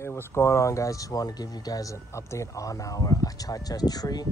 Hey, what's going on, guys? Just want to give you guys an update on our achacha tree.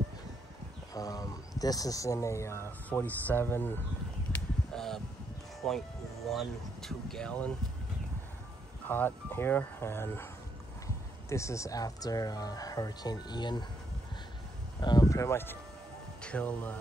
Um, this is in a uh, 47.12 uh, gallon pot here, and this is after uh, Hurricane Ian um, pretty much killed uh,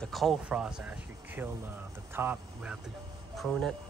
the cold frost. Actually killed uh, the top. We have to prune it,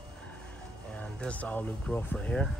and this is all new growth right here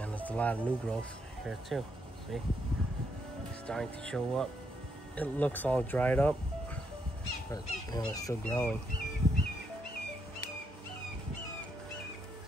and there's a lot of new growth here too. See, it's starting to show up. It looks all dried up, but you know it's still growing.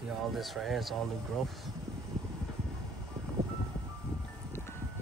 See all this right here? It's all new growth.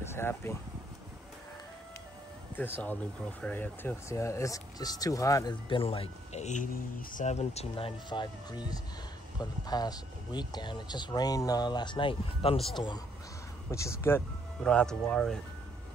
It's happy. This all new growth right here too. See, uh, it's it's too hot. It's been like 87 to 95 degrees for the past week and it just rained uh, last night. Thunderstorm which is good. We don't have to water it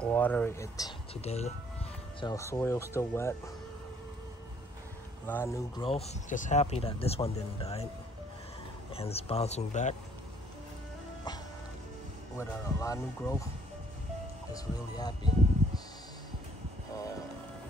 water it today. So soil still wet. A lot of new growth. Just happy that this one didn't die. And it's bouncing back with a lot of new growth. Just really happy. Uh,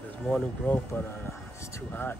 there's more new growth but uh, it's too hot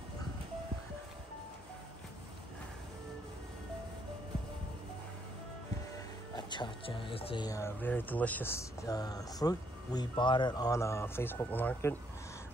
Chacha is a uh, very delicious uh, fruit. We bought it on a Facebook market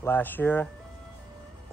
last year.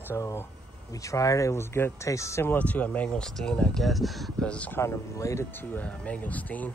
So we tried it. It was good. Tastes similar to a mangosteen, I guess, because it's kind of related to a mangosteen.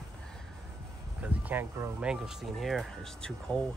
Because you can't grow mangosteen here. It's too cold.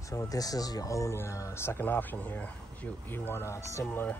So this is your only uh, second option here. If you, you want a similar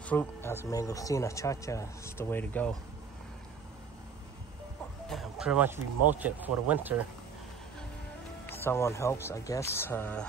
fruit as mangosteen, achacha is the way to go pretty much we mulch it for the winter. Someone helps, I guess. Uh,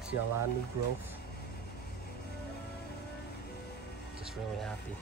see a lot of new growth. Just really happy.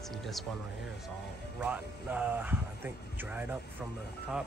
See this one right here is all rotten. Uh, I think dried up from the top.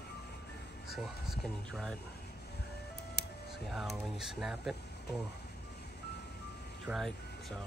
See, getting dried. See how when you snap it, boom, dried. So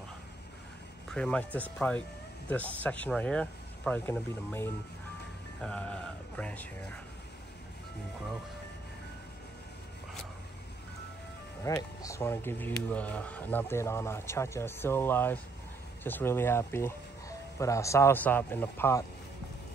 pretty much this probably this section right here is probably going to be the main uh, branch here. New growth. All right just want to give you uh, an update on uh, Chacha still alive. Just really happy. But our soursop in the pot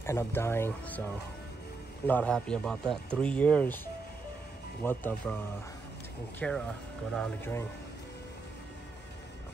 ended up dying so not happy about that. Three years worth of uh, taking care of go down the drain.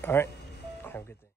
All right have a good day